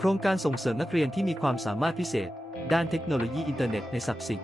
โครงการส่งเสริมนักเรียนที่มีความสามารถพิเศษ ด้านเทคโนโลยีอินเทอร์เน็ตในศัพท์สิ่ง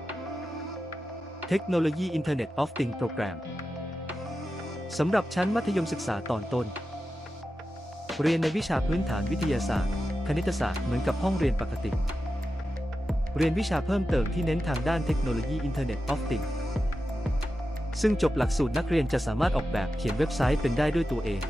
เทคโนโลยี Internet of Things Program สำหรับชั้นมัธยมศึกษาตอนต้น เรียนในวิชาพื้นฐานวิทยาศาสตร์ คณิตศาสตร์เหมือนกับห้องเรียนปกติ เรียนวิชาเพิ่มเติมที่เน้นทางด้านเทคโนโลยี Internet of Things ซึ่งจบหลักสูตรนักเรียนจะสามารถออกแบบเขียนเว็บไซต์เป็นได้ด้วยตัวเอง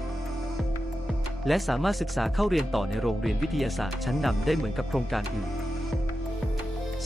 และสามารถศึกษาเข้าเรียนต่อในโรงเรียนวิทยาศาสตร์ชั้นนำได้เหมือนกับโครงการอื่น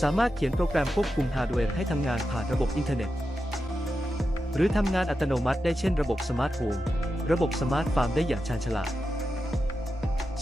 สามารถเขียนโปรแกรมควบคุมฮาร์ดแวร์ให้ทำงานผ่านระบบอินเทอร์เน็ต หรือทำงานอัตโนมัติได้เช่นระบบสมาร์ทโฮมระบบสมาร์ทฟาร์มได้อย่างชาญฉลาด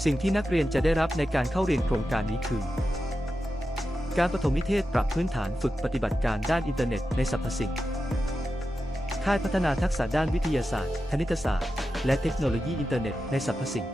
สิ่งที่นักเรียนจะได้รับในการเข้าเรียนโครงการนี้คือ การปฐมนิเทศปรับพื้นฐานฝึกปฏิบัติการด้านอินเทอร์เน็ตในสรรพสิ่ง ค่ายพัฒนาทักษะด้านวิทยาศาสตร์ คณิตศาสตร์ และเทคโนโลยีอินเทอร์เน็ตในสรรพสิ่ง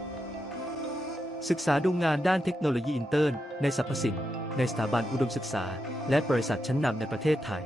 ศึกษาดูงานด้านเทคโนโลยีอินเตอร์ในสรรพสิ่ง ในสถาบันอุดมศึกษา และบริษัทชั้นนำในประเทศไทย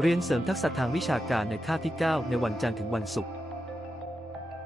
เรียนเสริมทักษะทางวิชาการในคาบที่ 9 ในวันจันทร์ถึงวันศุกร์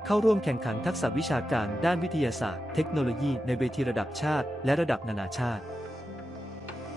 เข้าร่วมแข่งขันทักษะวิชาการด้านวิทยาศาสตร์ เทคโนโลยีในเวทีระดับชาติ และระดับนานาชาติ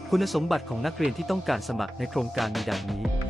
คุณสมบัติของนักเรียนที่ต้องการสมัครในโครงการมีดังนี้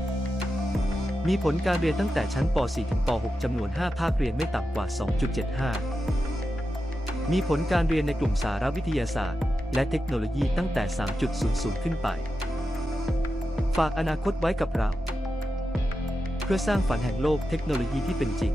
มีผลการเรียนตั้งแต่ชั้นป .4 ถึงป .6 จำนวน 5 ภาคเรียนไม่ต่ำกว่า 2.75 มีผลการเรียนในกลุ่มสารวิทยาศาสตร์ และเทคโนโลยีตั้งแต่ 3.00 ขึ้นไป ฝากอนาคตไว้กับเรา เพื่อสร้างฝันแห่งโลกเทคโนโลยีที่เป็นจริง